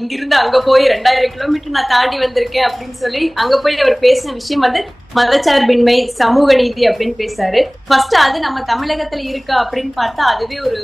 இங்கிருந்து அங்க போய் ரெண்டாயிரம் கிலோமீட்டர் நான் தாண்டி வந்திருக்கேன் அப்படின்னு சொல்லி அங்க போய் அவர் பேசின விஷயம் வந்து மதச்சார்பின்மை சமூக நீதி அப்படின்னு பேசாரு ஃபர்ஸ்ட் அது நம்ம தமிழகத்துல இருக்கா அப்படின்னு பார்த்தா அதுவே ஒரு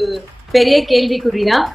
பெரிய கேள்விக்குறிதான்.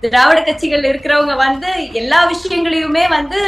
திராவிட கட்சிகள் இருக்கிறவங்க வந்து எல்லா விஷயங்களையுமே வந்து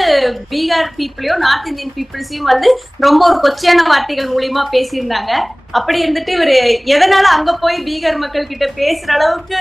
பீகார் பீப்புளையும் நார்த் இந்தியன் பீப்புள்ஸையும் வந்து ரொம்ப ஒரு கொச்சையான வார்த்தைகள் மூலியமா பேசியிருந்தாங்க. அப்படி இருந்துட்டு இவரு எதனால அங்க போய் பீகார் மக்கள் கிட்ட பேசுற அளவுக்கு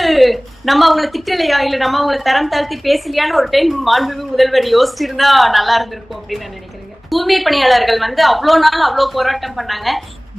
நம்ம அவங்களை திட்டலையா? இல்ல நம்ம அவங்களை தரம் தாழ்த்தி பேசலையான்னு ஒரு டைம் மாண்புமிகு முதல்வர் யோசிச்சிருந்தா நல்லா இருந்திருக்கும் அப்படின்னு நான் நினைக்கிறேங்க. தூய்மை பணியாளர்கள் வந்து அவ்வளவு நாள் அவ்வளவு போராட்டம் பண்ணாங்க.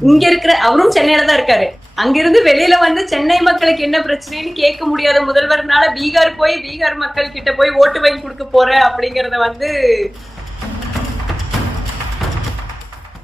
இங்க இருக்கிற அவரும் சென்னையில தான் இருக்காரு. அங்கிருந்து வெளியில வந்து சென்னை மக்களுக்கு என்ன பிரச்சனைன்னு கேட்க முடியாத முதல்வர்னால பீகார் போய் பீகார் மக்கள் கிட்ட போய் ஓட்டு வாங்கி கொடுக்க போற அப்படிங்கறத வந்து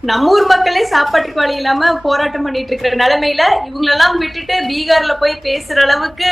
நம்ம ஊர் மக்களே சாப்பாட்டுக்கு வழி இல்லாம போராட்டம் பண்ணிட்டு இருக்கிற நிலைமையில இவங்களெல்லாம் விட்டுட்டு பீகார்ல போய் பேசுற அளவுக்கு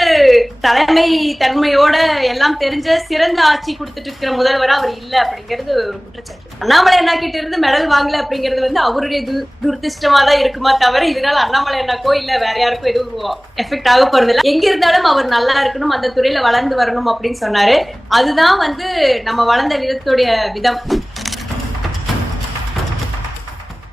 தலைமை தன்மையோட எல்லாம் தெரிஞ்ச சிறந்த ஆட்சி கொடுத்துட்டு இருக்கிற முதல்வரா அவர் இல்ல அப்படிங்கிறது ஒரு குற்றச்சாட்டு. அண்ணாமலை அண்ணா கிட்ட இருந்து மெடல் வாங்கல அப்படிங்கிறது வந்து அவருடைய து- துர்திஷ்டமா தான் இருக்குமா தவிர இதனால அண்ணாமலை அண்ணாக்கோ இல்ல வேற யாருக்கும் எதுவும் எஃபெக்ட் ஆக போறது இல்லை எங்க இருந்தாலும் அவர் நல்லா இருக்கணும் அந்த துறையில வளர்ந்து வரணும் அப்படின்னு சொன்னாரு. அதுதான் வந்து நம்ம வளர்ந்த விதத்துடைய விதம்.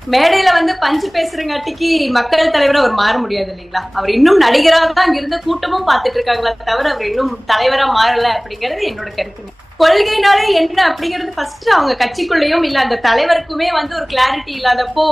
மேடையில வந்து பஞ்சு பேசுறங்காட்டிக்கு மக்கள் தலைவரா அவர் மாற முடியாது இல்லைங்களா? அவர் இன்னும் நடிகராக தான் அங்க இருந்த கூட்டமும் பார்த்துட்டு இருக்காங்களா தவிர அவர் இன்னும் தலைவரா மாறல அப்படிங்கிறது என்னோட கருத்துங்க கொள்கைனாலே என்ன அப்படிங்கிறது ஃபர்ஸ்ட் அவங்க கட்சிக்குள்ளேயும் இல்ல அந்த தலைவருக்குமே வந்து ஒரு கிளாரிட்டி இல்லாதப்போ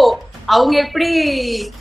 அவங்க எப்படி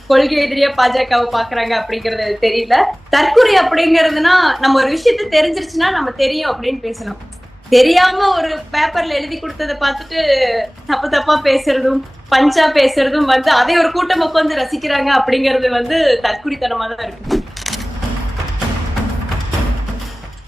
கொள்கை எதிரியா பாஜகவை பாக்குறாங்க அப்படிங்கறது தெரியல. தற்கொலை அப்படிங்கிறதுனா நம்ம ஒரு விஷயத்த தெரிஞ்சிருச்சுன்னா நம்ம தெரியும் அப்படின்னு பேசணும் தெரியாம ஒரு பேப்பர்ல எழுதி கொடுத்ததை பார்த்துட்டு தப்பு தப்பா பேசுறதும் பஞ்சா பேசுறதும் வந்து அதை ஒரு கூட்டம் உட்காந்து ரசிக்கிறாங்க அப்படிங்கிறது வந்து தற்குறித்தனமா தான் இருக்கு.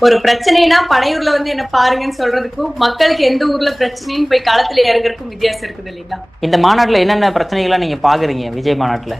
ஒரு பிரச்சனைனா பனையூர்ல வந்து என்ன பாருங்கன்னு சொல்றதுக்கும் மக்களுக்கு எந்த ஊர்ல பிரச்சனைன்னு போய் களத்துல இறங்குறதுக்கும் வித்தியாசம் இருக்குது இல்லைங்களா? இந்த மாநாட்டுல என்னென்ன பிரச்சனைகள்லாம் நீங்க பாக்குறீங்க விஜய் மாநாட்டுல?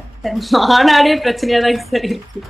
மாநாடே பிரச்சனையா தான் சார் இருக்கு.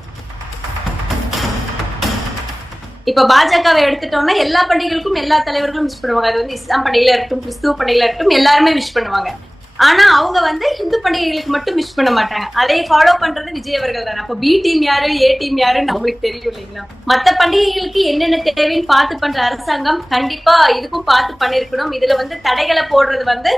இப்ப பாஜகவை எடுத்துட்டோம்னா எல்லா பண்டிகைகளுக்கும் எல்லா தலைவர்களும் விஷ் பண்ணுவாங்க. அது வந்து இஸ்லாம் பண்டிகையில இருக்கட்டும் கிறிஸ்துவ பண்டிகையில இருக்கட்டும் எல்லாருமே விஷ் பண்ணுவாங்க. ஆனா அவங்க வந்து இந்து பண்டிகைகளுக்கு மட்டும் மிஸ் பண்ண மாட்டாங்க. அதை ஃபாலோ பண்றது விஜய் அவர்கள் தானே. அப்ப பி டீம் யாரு ஏ டீம் யாருன்னு நம்மளுக்கு தெரியும் இல்லைங்களா? மத்த பண்டிகைகளுக்கு என்னென்ன தேவைன்னு பார்த்து பண்ற அரசாங்கம் கண்டிப்பா இதுக்கும் பார்த்து பண்ணிருக்கணும் இதுல வந்து தடைகளை போடுறது வந்து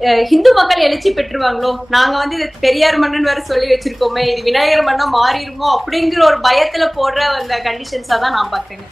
அஹ், ஹிந்து மக்கள் எழுச்சி பெற்றுவாங்களோ? நாங்க வந்து இது பெரியார் மன்னன் வேற சொல்லி வச்சிருக்கோமே. இது விநாயகர் மன்னம் மாறிடுமோ? அப்படிங்கிற ஒரு பயத்துல போடுற அந்த கண்டிஷன்ஸா தான் நான் பாக்குறேங்க